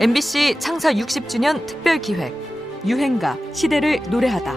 MBC 창사 60주년 특별 기획 유행가 시대를 노래하다.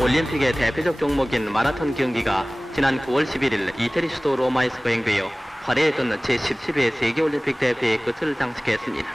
올림픽의 대표적 종목인 마라톤 경기가 지난 9월 11일 이태리 수도 로마에서 거행되어 화려했던 제17회 세계올림픽 대회의 끝을 장식했습니다.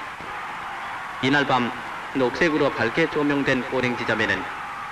이날 밤 녹색으로 밝게 조명된 보링 지점에는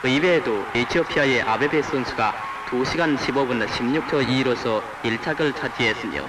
의외에도 에티오피아의 아베베 선수가 2시간 15분 16초 2로서 1착을 차지했으며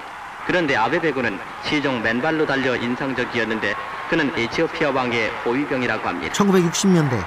그런데 아베베군은 시종 맨발로 달려 인상적이었는데 그는 에티오피아 왕의 호위병이라고 합니다. 1960년대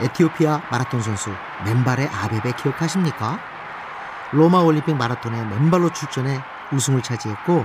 에티오피아 마라톤 선수 맨발의 아베베 기억하십니까? 로마 올림픽 마라톤에 맨발로 출전해 우승을 차지했고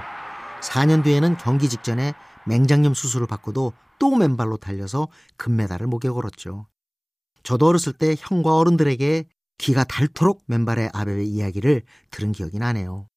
4년 뒤에는 경기 직전에 맹장염 수술을 받고도 또 맨발로 달려서 금메달을 목에 걸었죠. 저도 어렸을 때 형과 어른들에게 기가 닳도록 맨발의 아베베 이야기를 들은 기억이 나네요.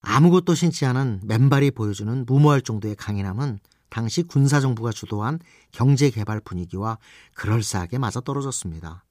아무것도 신지 않은 맨발이 보여주는 무모할 정도의 강인함은 당시 군사정부가 주도한 경제개발 분위기와 그럴싸하게 맞아떨어졌습니다.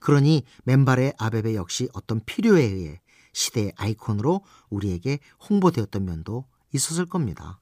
그러니 맨발의 아베베 역시 어떤 필요에 의해 시대의 아이콘으로 우리에게 홍보되었던 면도 있었을 겁니다.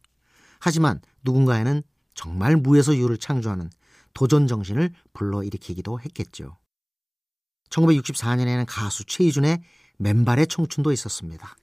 하지만 누군가에는 정말 무에서 유를 창조하는 도전 정신을 불러일으키기도 했겠죠. 1964년에는 가수 최희준의 맨발의 청춘도 있었습니다.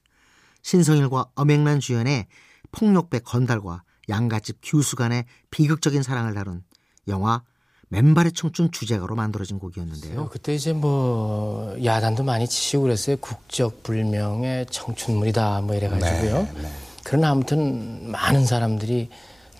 신성일과 엄앵란 주연의 폭력배 건달과 양갓집 규수 간의 비극적인 사랑을 다룬 영화 맨발의 청춘 주제가로 만들어진 곡이었는데요. 그때 이제 뭐 야단도 많이 치시고 그랬어요. 국적 불명의 청춘물이다 뭐 이래가지고요. 네, 네. 그러나 아무튼 많은 사람들이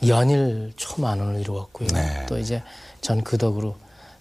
연일 초만 원을 이루었고요. 네. 또 이제 전 그 덕으로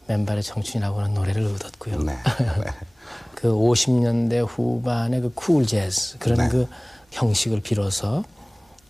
맨발의 청춘이라고 하는 노래를 얻었고요. 네. 네. 그 50년대 후반의 그 쿨 재즈 그런 네. 그 형식을 빌어서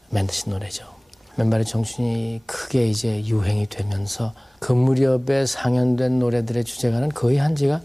만드신 노래죠. 맨발의 청춘이 크게 이제 유행이 되면서 그 무렵에 상연된 노래들의 주제가는 거의 한 지가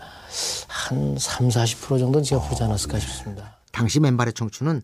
한 3, 40% 정도는 제가 부르지 않았을까 싶습니다. 당시 맨발의 청춘은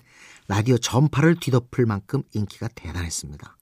라디오 전파를 뒤덮을 만큼 인기가 대단했습니다.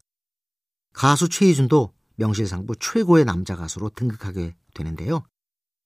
가수 최희준도 명실상부 최고의 남자 가수로 등극하게 되는데요.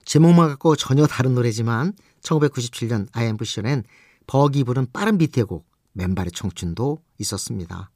제목만 갖고 전혀 다른 노래지만 1997년 IMVCN엔 버기 부른 빠른 비트의 곡 맨발의 청춘도 있었습니다.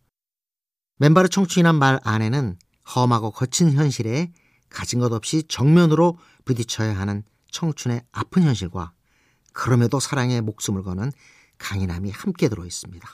맨발의 청춘이란 말 안에는 험하고 거친 현실에 가진 것 없이 정면으로 부딪혀야 하는 청춘의 아픈 현실과 그럼에도 사랑에 목숨을 거는 강인함이 함께 들어 있습니다.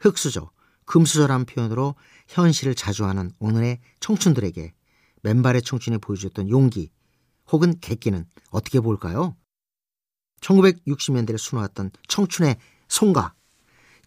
흑수저, 금수저란 표현으로 현실을 자주하는 오늘의 청춘들에게 맨발의 청춘이 보여줬던 용기 혹은 객기는 어떻게 볼까요? 1960년대를 수놓았던 청춘의 송가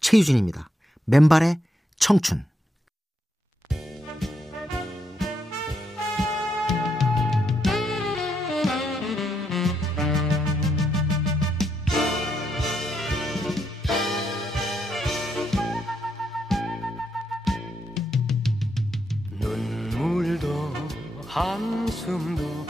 최유준입니다. 맨발의 청춘 한숨도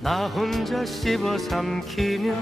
나 혼자 씹어 삼키며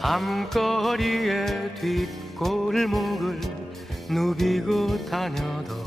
밤거리의 뒷골목을 누비고 다녀도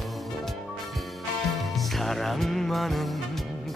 사랑만은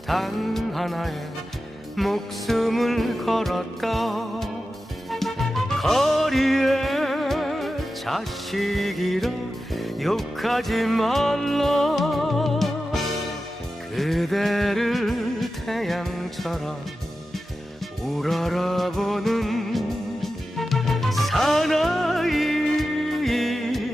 단 하나의 목숨을 걸었다. 거리에 자식이라 욕하지 말라 그대를 태양처럼 우러러보는 사나이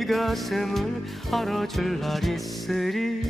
가슴을 알아줄 날 있으리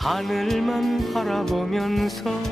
하늘만 바라보면서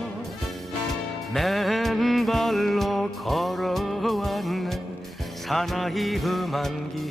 맨발로 걸어왔네. 사나이 험한 길.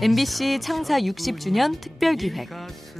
MBC 창사 60주년 특별기획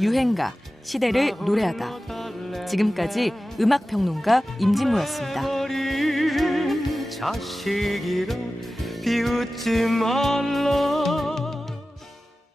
유행가 시대를 노래하다. 지금까지 음악평론가 임진모였습니다. 자식이라 비웃지 말라